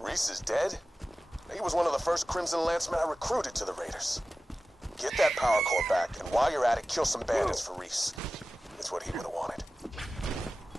Reese is dead? He was one of the first Crimson Lancemen I recruited to the Raiders. Get that power core back, and while you're at it, kill some bandits for Reese. It's what he would have wanted.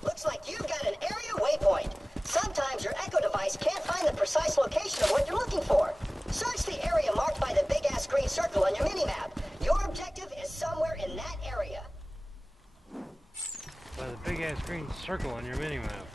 Looks like you've got an area waypoint. Sometimes your Echo device can't find the precise location of what you're looking for. Search the area marked by the big-ass green circle on your minimap. Your objective is somewhere in that area. By the big ass green circle on your minimap.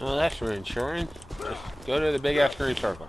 Well, that's reassuring. Just go to the big ass green circle.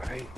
Right.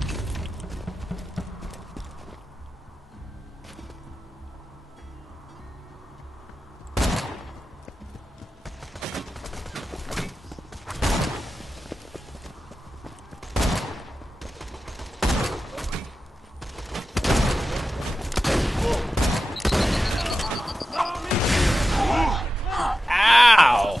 Ow!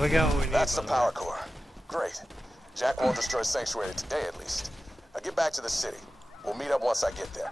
We got what we need. That's the power core. Great. Jack won't destroy Sanctuary today, at least. Now get back to the city. We'll meet up once I get there.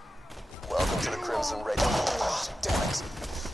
Welcome to the Crimson Raiders. Oh, ah, damn it.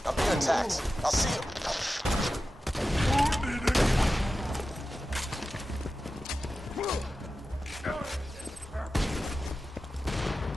I'm being attacked. I'll see you.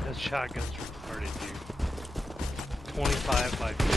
That shotgun's retarded, dude. 25 by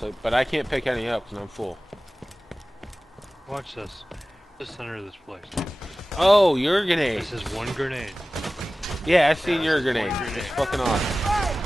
actually, but I can't pick any up because I'm full. Watch this. The center of this place. Oh, your grenade. This is one grenade. Yeah, I've seen your is one grenade. grenade. It's fucking awesome.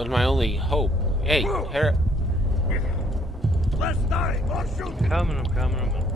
Was my only hope. Hey, Harry. Coming, I'm coming, I'm coming.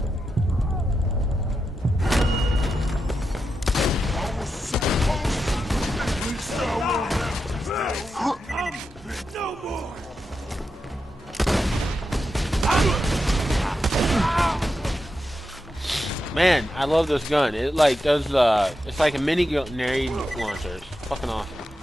Man, I love this gun. It like does uh it's like a mini grenade launcher. It's fucking awesome.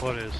What is?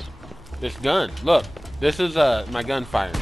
This gun. Look. This is uh my gunfire.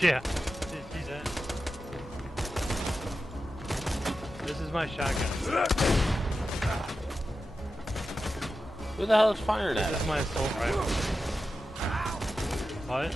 Yeah. Did you? This is my shotgun. Who the hell is firing at This is my assault rifle. What?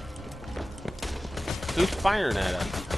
Who's firing at us?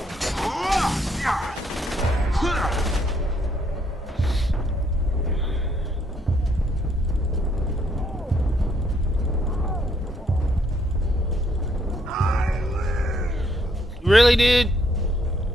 Really, dude?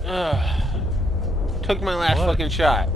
Ugh. Took my last What? fucking shot.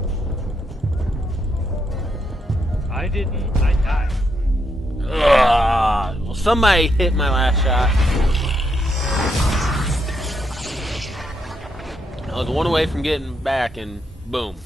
I didn't. I died. Ugh. Well, somebody hit my last shot. I was one away from getting back, and boom,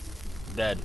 dead.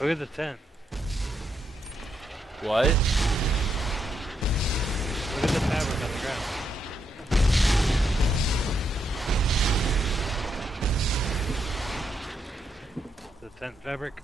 Look at the tent. What? Look at the fabric on the ground. The tent fabric.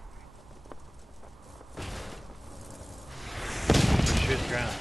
The ground.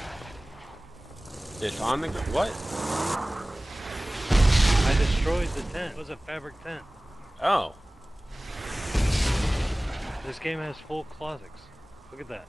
It's on the gr- what? I destroyed the tent. It was a fabric tent. Oh, This game has full closets. Look at that.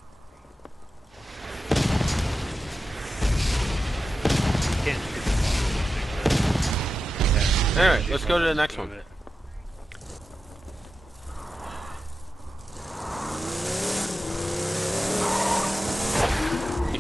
Can't shoot the closet. Yeah, Alright, let's go to the next one.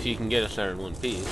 if you can get us there in one piece.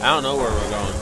I don't know where we're going.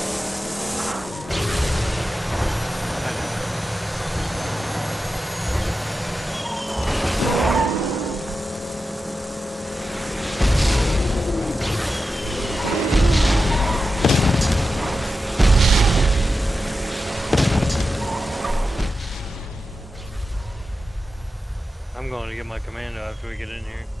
I'm going to get my commando after we get in here.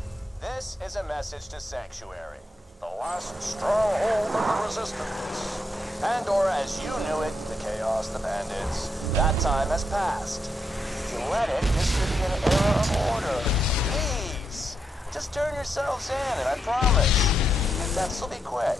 This is a message to Sanctuary, the last stronghold of the Resistance. Pandora, as you knew it, the Chaos, the Bandits, that time has passed. If you let it, this could be an era of order. Please, just turn yourselves in, and I promise, this'll be quick.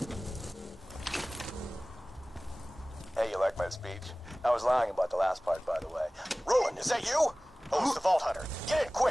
Hey, you like my speech? I was lying about the last part, by the way. Roland, is that you? Oh, it's the Vault Hunter. Get in quick.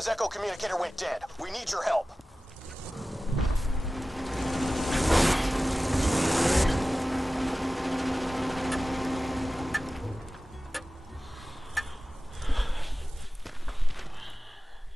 Alpha's Echo communicator went dead. We need your help.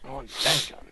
Oh, that gun.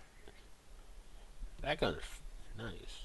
That nice.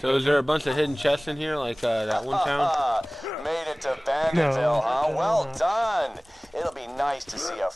So is there a bunch of hidden chests in here, like uh, that one town? Made it to Banderville, no, huh? Well done. It'll be nice to see a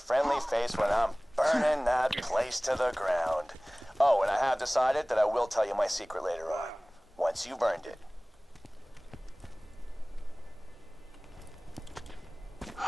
face when I'm burning that place to the ground. Oh, and I have decided that I will tell you my secret later on, once you've earned it.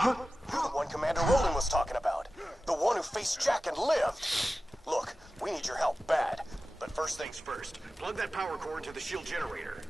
You're the one Commander Roland was talking about. The one who faced Jack and lived. Look, we need your help bad. But first things first, plug that power core into the shield generator.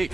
Gate.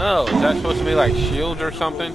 Oh, is that supposed to be like shields or something?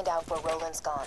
Find out where Roland's gone.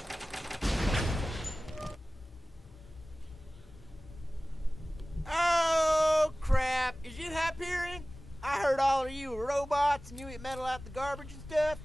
Oh, crap. Is you Hyperion? I heard all of you were robots and you eat metal out the garbage and stuff.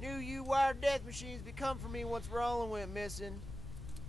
Knew you wired death machines would come for me once Roland went missing.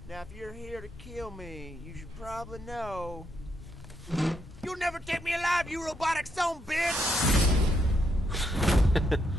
Now, if you're here to kill me, you should probably know. You'll never take me alive, you robotic son bitch!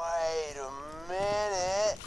Wait a minute.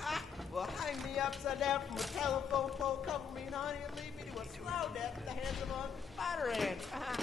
Ha! Well, hang me upside down from a telephone pole, cover me in honey, and leave me to a slow death at the hands of a spider ant. Ha!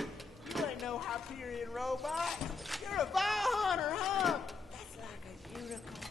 You ain't no Hyperion robot. You're a Vault Hunter, huh? That's like a unicorn.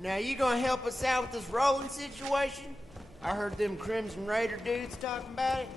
Now, you gonna help us out with this Roland situation? I heard them Crimson Raider dudes talking about it.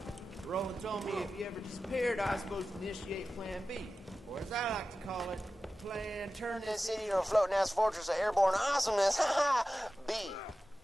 Roland told me if you ever disappeared, I was supposed to initiate Plan B. Or as I like to call it, Plan Turn This This city into a floating ass fortress of airborne awesomeness. B.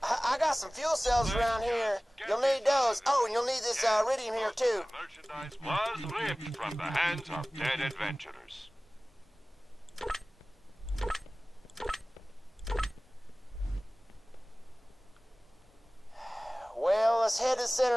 I, I got some fuel cells around here. You'll need those. Oh, and you'll need this uh, iridium here too. Merchandise was ripped from the hands of dead adventurers. Well, let's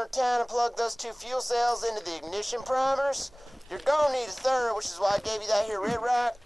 head to the center of town and plug those two fuel cells into the ignition primers. You're gonna need a third, which is why I gave you that here red rock.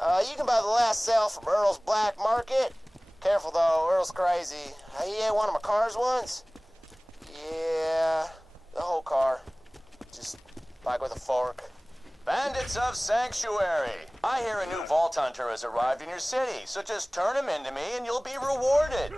Uh, you can buy the last cell from Earl's Black Market. Careful though, Earl's crazy. He ate one of my cars once. Yeah, the whole car. Just like with a fork. Bandits of Sanctuary. I hear a new Vault Hunter has arrived in your city, so just turn him into me and you'll be rewarded.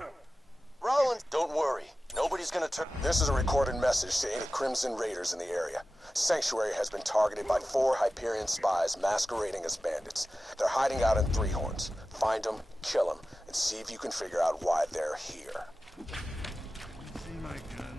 Roland, don't worry. Nobody's gonna turn. This is a recorded message to any Crimson Raiders in the area. Sanctuary has been targeted by four Hyperion spies masquerading as bandits. They're hiding out in Three Horns. Find them, kill them, and see if you can figure out why they're here. See my gun?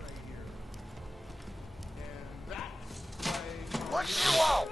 Right here. What you want?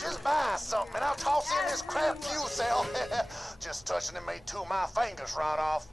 Just buy something, and I'll toss in this crap fuel cell. Just touching it made two of my fingers right off.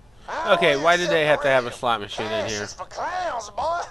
Okay, why did they have to have a slot machine in Cash here? is for clowns, boy.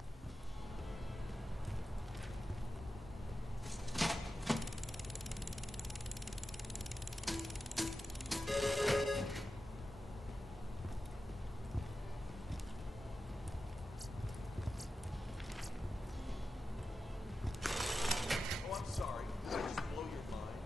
Oh, I'm sorry. Did I just blow your mind?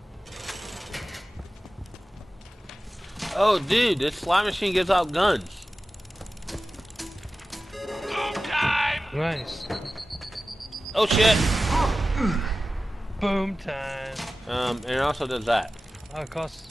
Oh, dude, this slot machine gives out guns. Nice. Oh shit. Boom time. Um, and it also does that. Oh, it costs.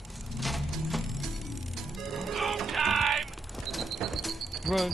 Boom time! Run.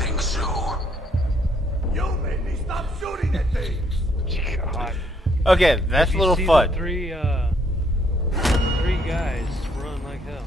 think so. You made me stop shooting at things. God. Okay, that's a little see fun. The three, uh, three guys run like hell.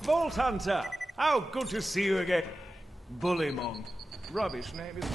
Vault Hunter! How good to see you again. Bullymong. Rubbish name, isn't it?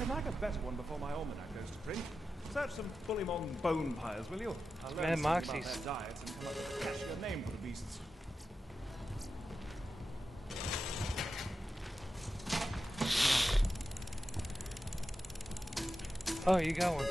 I'd like a better one before my almanac goes to print. Search some Bullymong bone piles, will you? I'll Man, learn something about their diets and come up with a catchier name for the beasts. Oh, you got one.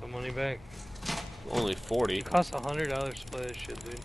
The money back. Only 40. It costs a hundred dollars to play this shit, dude.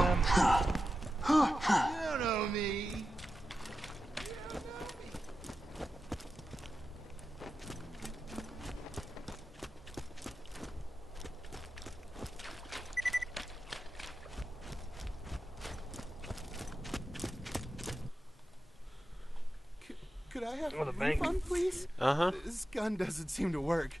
This gun doesn't seem to work.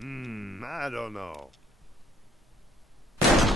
Hmm, I don't know.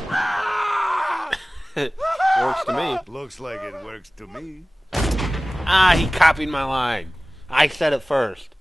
Works to me. Looks like it works to me. Ah, he copied my line. I said it first.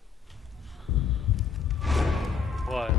what?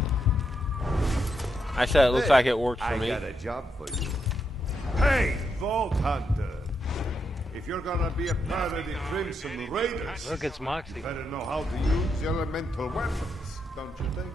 I said it looks Hey, like it works for I me. got a job for you. Hey, Vault Hunter. If you're gonna be a part of the Crimson Raiders, Look, it's Moxxi. you better know how to use elemental weapons, don't you think?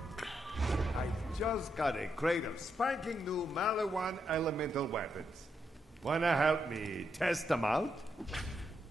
I've just got a crate of spanking new Maliwan elemental weapons. Wanna help me test them out?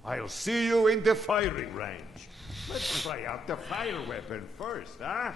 I'll see you in the firing range. Let's try out the fire weapon first, huh?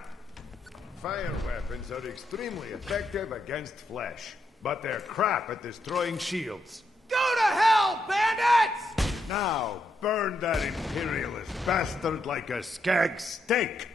Fire weapons are extremely effective against flesh, but they're crap at destroying shields. Go to hell, bandits! Now, burn that imperialist bastard like a skag steak!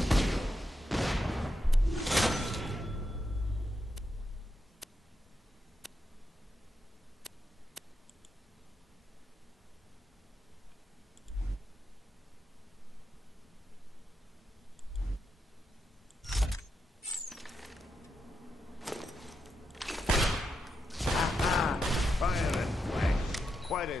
Fire and flesh. Quite a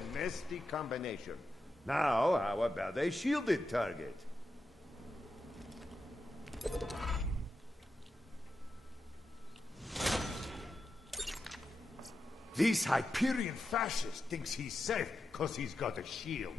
combination. Now, how about a shielded target? This Hyperion fascist thinks he's safe because he's got a shield.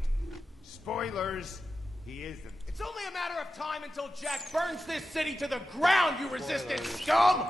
Spoilers, he isn't. It's only a matter of time until Jack burns this city to the ground, you resistant scum!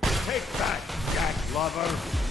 Take that, Jack Lover.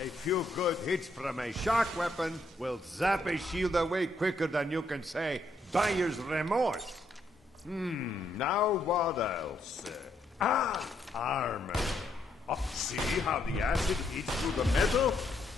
A few good hits from a shock weapon will zap a shield away quicker than you can say buyer's remorse. Hmm, now what else? Ah, armor. Oh, see how the acid eats through the metal?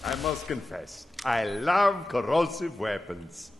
I must confess, I love corrosive weapons.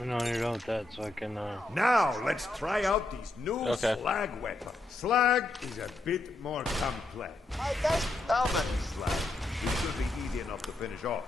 I'm not here with that, so I can, uh... Now, let's try out these new Okay. slag weapons. Slag is a bit more complex. I guess Almond slag. It should be easy enough to finish off.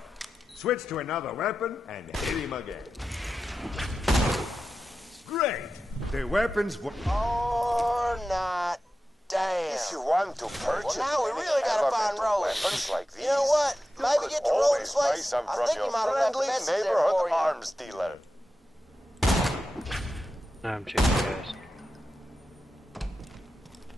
Switch to another weapon and hit him again. Great! The weapons were... Or not. Damn. If you want to purchase Well, now we any really gotta find Roland. weapons like these, You know what? you Maybe get to always Roland's buy place. I from think your might have left a friendly neighborhood arms dealer. I'm checking guys.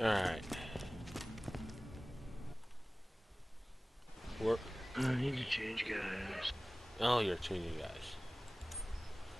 Alright. Where? Uh, I need to change guys. Oh, you're changing guys.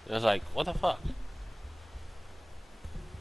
I was like, what the fuck?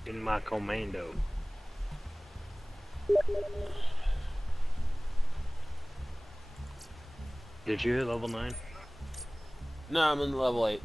In my commando. Did you hit level 9? No, I'm in level 8.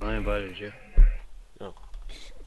I invited you.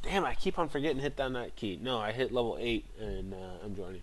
Damn, I keep on forgetting to hit down that key. No, I hit level 8 and uh, I'm joining.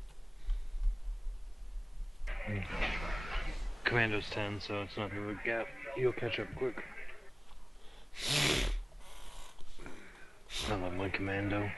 Commando's 10, so it's not gonna gap. You'll catch up quick. I love my commando.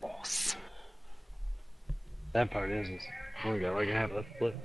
Boss. That part is. is we only got like a half flip.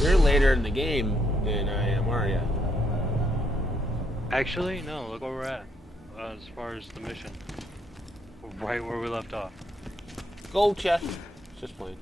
You're later in the game than I am, are ya? Actually, no. Look where we're at. Uh, as far as the mission, We're right where we left off. Gold chest. Just playing.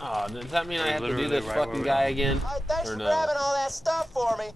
Oh, does that mean I We're have to do this right where fucking we guy are. again? Hey, thanks Or for no? grabbing all that stuff for me.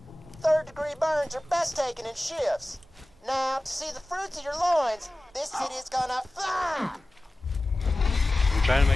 Third degree burns are best taken in shifts. Now, to see the fruits of your loins, this city's gonna fly. We're trying to make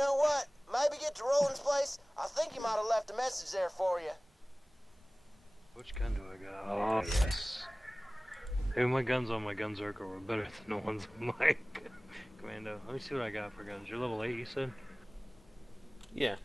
know what? Maybe get to Roland's place. I think he might have left a message there for you. Which gun do I got? Oh, oh yes. Hey, my guns on my gun's Gunzerker were better than the ones on my Commando. Let me see what I got for guns. You're level 8, you said? Yeah.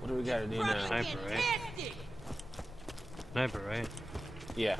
What do we gotta do now? Sniper, right? Sniper, right? Yeah.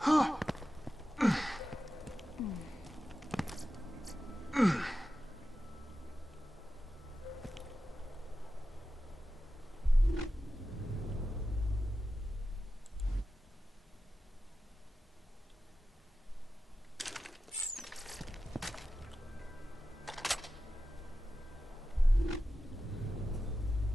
呵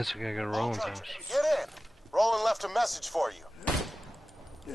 Guess we gotta go to Roland's house. Get in. Roland left a message for you.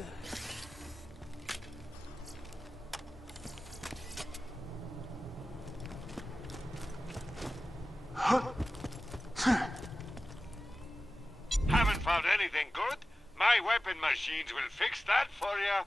Haven't found anything good? My weapon machines will fix that for you.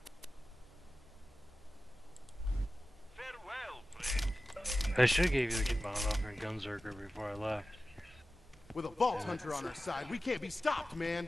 Farewell, friend. I should have gave you the kit Bonhoeffer and Gunzerker before I left. With a Vault Hunter on our side, we can't be stopped, man.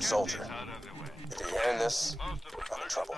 Soldier. If you're hearing this, I'm in trouble.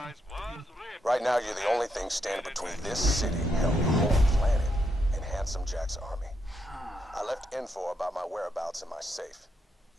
Right now, you're the only thing standing between this city, hell, the whole planet, and Handsome Jack's army. I left info about my whereabouts in my safe.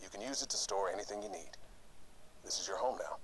You can use it to store anything you need. This is your home now.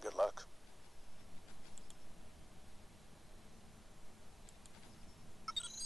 Good luck.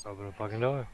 Open the fucking door.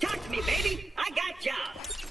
Talk to me, baby. I got jobs.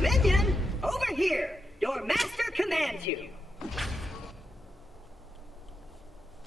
Minion, over here. Your master you.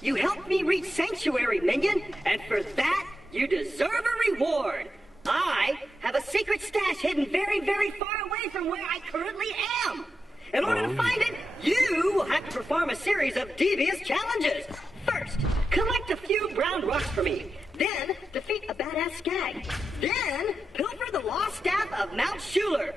You helped me reach Sanctuary, Minion, and for that, you deserve a reward. I have a secret stash hidden very, very far away from where I currently am. In order to oh. find it, you will have to perform a series of devious challenges. First, collect a few brown rocks for me. Then, defeat a badass skag. Then, pilfer the lost staff of Mount Schuler.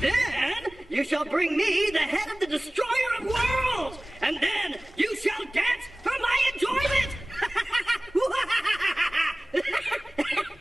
Then, you shall bring me the head of the destroyer of worlds. And then, you shall dance for my enjoyment.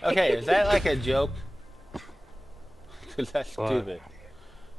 Okay, is that like a joke? Because that's What? stupid.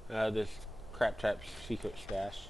Uh, this crap trap secret stash.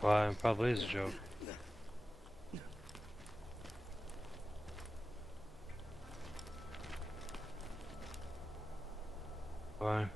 Well, it probably is a joke. Bye.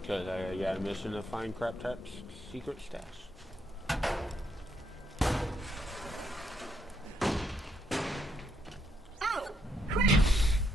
Because I got a mission to find Crap Trap's secret stash. Oh, crap!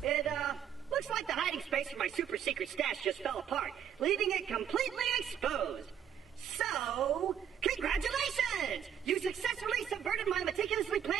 It, uh, looks like the hiding space for my super secret stash just fell apart, leaving it completely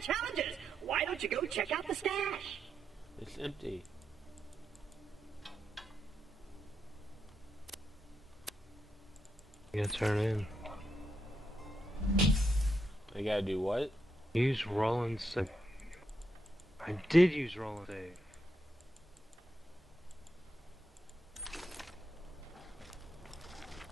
meticulously challenges. Why don't you go check out the stash? It's empty. You gotta turn in. I gotta do what? Use Roland's save. I did use Roland's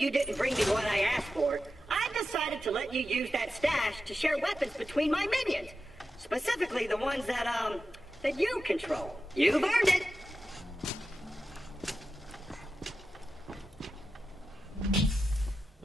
you didn't bring me what I asked for, I decided to let you use that stash to share weapons between my minions. Specifically the ones that, um, that you control. You've earned it.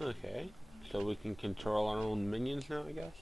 Okay. So we can control our own minions now, I guess?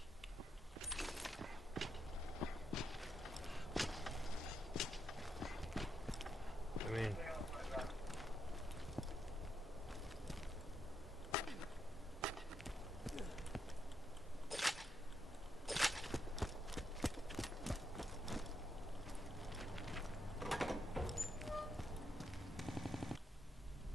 I mean,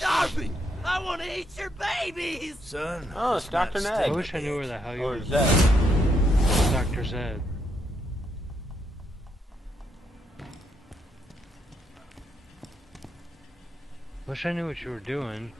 I'm starving! I want to eat your babies! Son, Oh, it's Dr. Ned. I wish I knew where the hell you Or were. Zed. Dr. Zed. Wish I knew what you were doing.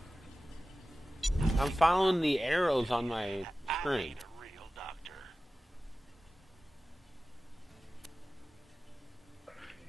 I'm following the arrows on my screen.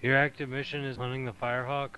Your active mission is hunting the Firehawk?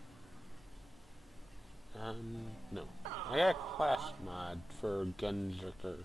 Um, no. I got a class mod for Gunzerker.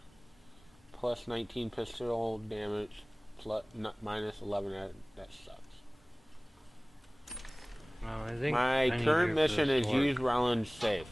Plus 19 pistol damage, plus, not, minus 11, that, that sucks. Well, I think My I current mission is work. use Roland's safe.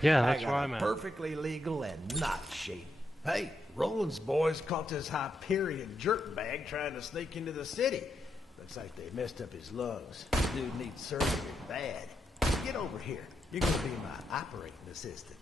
Yeah, I that's got where it I'm at. Perfectly legal and not shady. Hey, Roland's boys caught this Hyperion jerkbag trying to sneak into the city. Looks like they messed up his lungs. Dude needs surgery bad. Get over here. You're gonna be my operating assistant.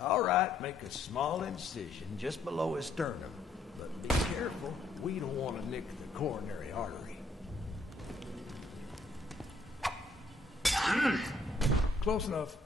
All right, make a small incision just below his sternum. But be careful, we don't want to nick the coronary artery. Close enough.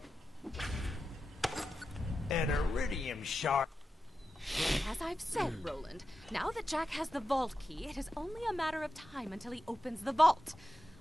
An iridium shard. As I've said, Roland, now that Jack has the vault key, it is only a matter of time until he opens the vault.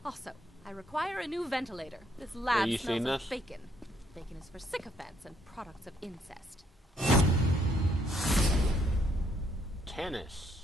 Also, I require a new ventilator. This lab you smells seen of this? bacon. Bacon is for sycophants and products of incest. Tannis.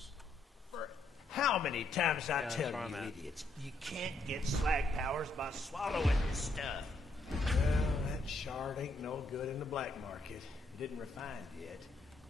How many times I that's tell where you at. idiots, you can't get slag powers by swallowing this stuff. Well, that shard ain't no good in the black market. It didn't refined yet.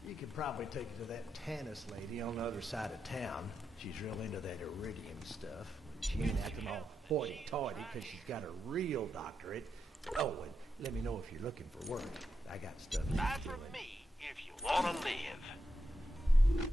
You could probably take it to that Tannis lady on the other side of town. She's real into that iridium stuff. She ain't acting all hoity-toity because she's got a real doctorate. Oh, and let me know if you're looking for work. I got stuff. to Not from me, if you want to live.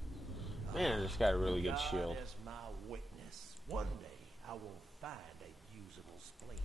Man, this got a really good God shield. as my witness. One day I will find a usable spleen.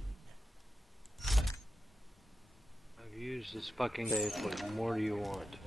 I've used this fucking save. What more do you want?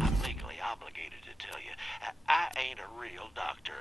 I'm legally obligated to tell you, I, I ain't a real doctor.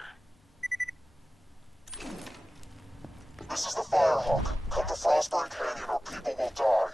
This is the Firehawk. Come to Frostburn Canyon or people will die.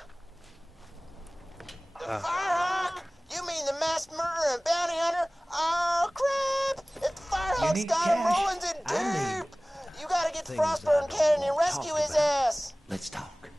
The uh. Firehawk? You mean the mass murderer and bounty hunter? Oh, crap! If the Firehawk's him, Roland's in deep! You gotta get to Frostburn Canyon and rescue his ass! Let's talk.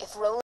If Roland